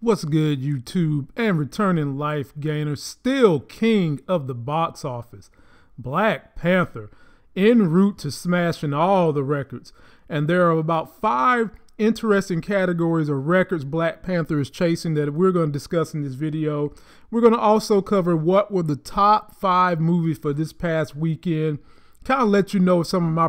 What's good, YouTube and returning life gainer, still king of the box office. Black Panther, en route to smashing all the records. And there are about five interesting categories of records Black Panther is chasing that we're going to discuss in this video. We're going to also cover what were the top five movies for this past weekend. Kind of let you know if some of my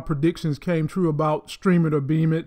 predictions came true about Stream It or Beam It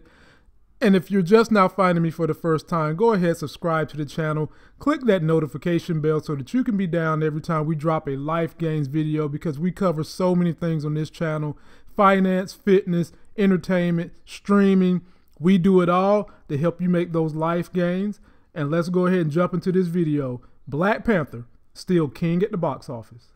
and if you're just now finding me for the first time, go ahead, subscribe to the channel, click that notification bell so that you can be down every time we drop a life gains video because we cover so many things on this channel finance, fitness, entertainment, streaming. We do it all to help you make those life gains. And let's go ahead and jump into this video. Black Panther, still king at the box office.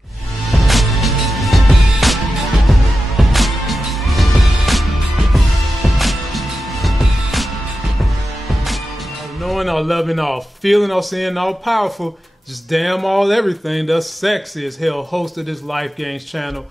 Knowing all loving all feeling all seeing all powerful just damn all everything that's sexy as hell host of this life Gains channel.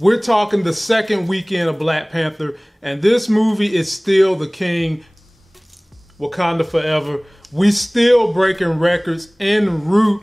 We're talking the second weekend of black panther and this movie is still the king wakanda forever. We still breaking records en route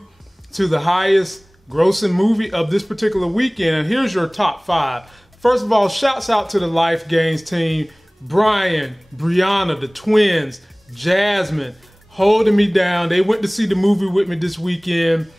to the highest grossing movie of this particular weekend. And here's your top five. First of all shouts out to the life Gains team. Brian brianna the twins jasmine holding me down. They went to see the movie with me this weekend.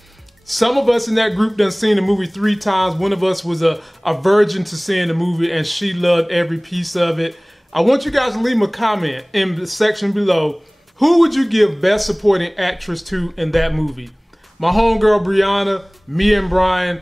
Some of us in that group done seen the movie three times. One of us was a, a virgin to seeing the movie and she loved every piece of it. I want you guys to leave a comment in the section below. Who would you give best supporting actress to in that movie? My homegirl Brianna, me and Brian,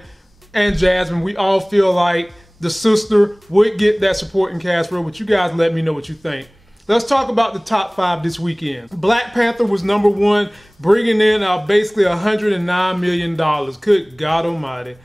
and Jasmine, we all feel like the sister would get that supporting cast role, but you guys let me know what you think. Let's talk about the top five this weekend. Black Panther was number one, bringing in uh, basically $109 million. Good God almighty.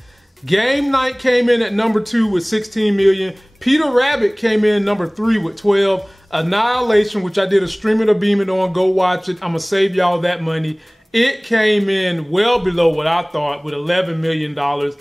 Game Night came in at number two with 16 million. Peter Rabbit came in number three with 12. Annihilation, which I did a streaming or beam it on, go watch it. I'm gonna save y'all that money. It came in well below what I thought with 11 million dollars.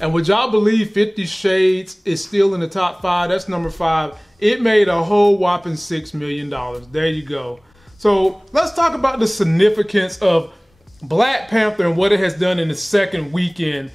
And would y'all believe 50 Shades is still in the top five? That's number five. It made a whole whopping $6 million. There you go. So let's talk about the significance of Black Panther and what it has done in the second weekend.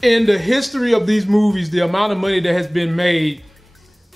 In the history of these movies, the amount of money that has been made,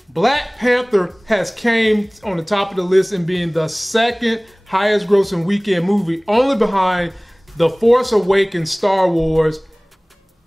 Black Panther has came on the top of the list and being the second highest grossing weekend movie, only behind The Force Awakens, Star Wars,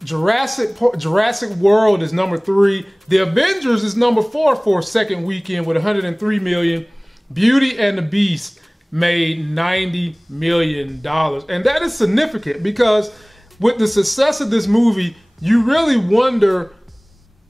Jurassic Jurassic World is number three. The Avengers is number four for second weekend with 103 million. Beauty and the Beast made 90 million dollars, and that is significant because with the success of this movie, you really wonder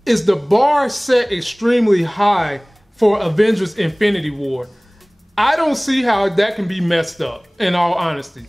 is the bar set extremely high for Avengers Infinity War? I don't see how that can be messed up, in all honesty.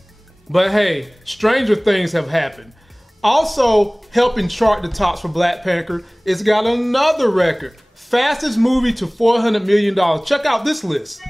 But hey, stranger things have happened. Also helping chart the tops for Black Panther, it's got another record. Fastest movie to $400 million. Check out this list.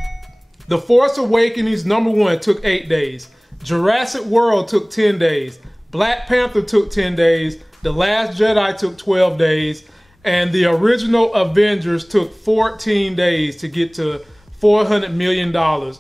The Force Awakens, number one, took eight days. Jurassic World took 10 days. Black Panther took 10 days. The Last Jedi took 12 days. And the original Avengers took 14 days to get to $400 million.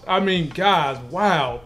I mean, guys, wow.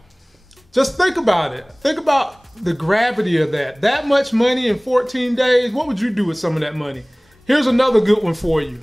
Just think about it. Think about the gravity of that. That much money in 14 days, what would you do with some of that money? Here's another good one for you.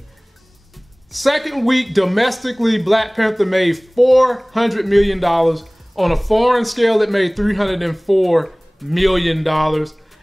Second week domestically, Black Panther made $400 million. On a foreign scale, it made $304 million.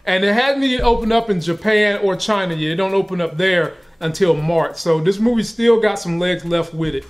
And it hadn't even opened up in Japan or China yet. It don't open up there until March. So this movie still got some legs left with it.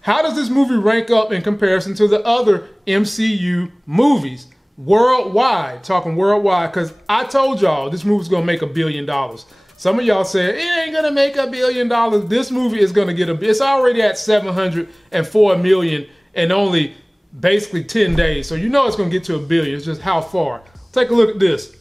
How does this movie rank up in comparison to the other MCU movies? Worldwide, talking worldwide, because I told y'all this movie's gonna make a billion dollars. Some of y'all said it ain't gonna make a billion dollars. This movie is gonna get a. It's already at 704 million in only basically 10 days. So you know it's gonna get to a billion. It's just how far. Take a look at this.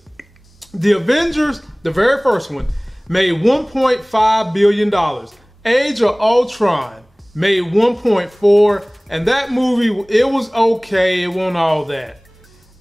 The Avengers, the very first one, made 1.5 billion dollars. Age of Ultron made 1.4, and that movie it was okay. It wasn't all that.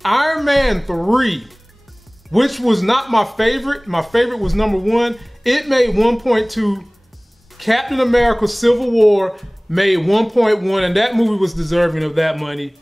Iron Man 3, which was not my favorite, my favorite was number one, it made 1.2. Captain America Civil War made 1.1, and that movie was deserving of that money.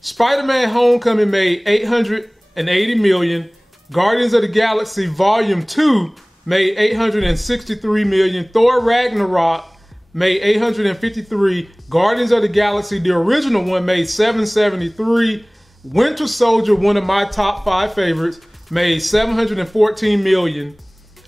Spider-Man Homecoming made 880 million. Guardians of the Galaxy Volume 2 made 863 million. Thor Ragnarok made 853. Guardians of the Galaxy, the original one, made 773. Winter Soldier, one of my top five favorites, made 714 million.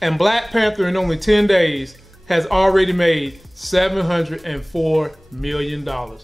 And Black Panther in only 10 days has already made $704 million.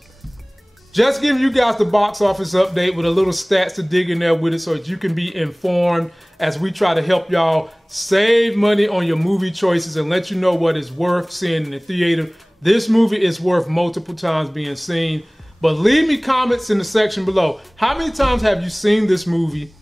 Just giving you guys the box office update with a little stats to dig in there with it so that you can be informed as we try to help y'all save money on your movie choices and let you know what is worth seeing in the theater. This movie is worth multiple times being seen. But leave me comments in the section below. How many times have you seen this movie?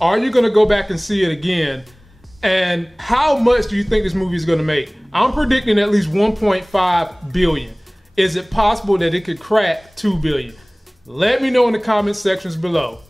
Are you going to go back and see it again? And how much do you think this movie is going to make? I'm predicting at least 1.5 billion. Is it possible that it could crack 2 billion? Let me know in the comment sections below.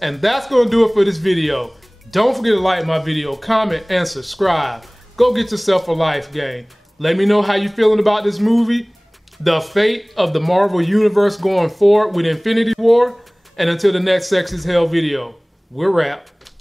And that's going to do it for this video. Don't forget to like my video, comment, and subscribe. Go get yourself a life game. Let me know how you feeling about this movie, the fate of the Marvel Universe going forward with Infinity War, and until the next Sex is Hell video, we're wrapped.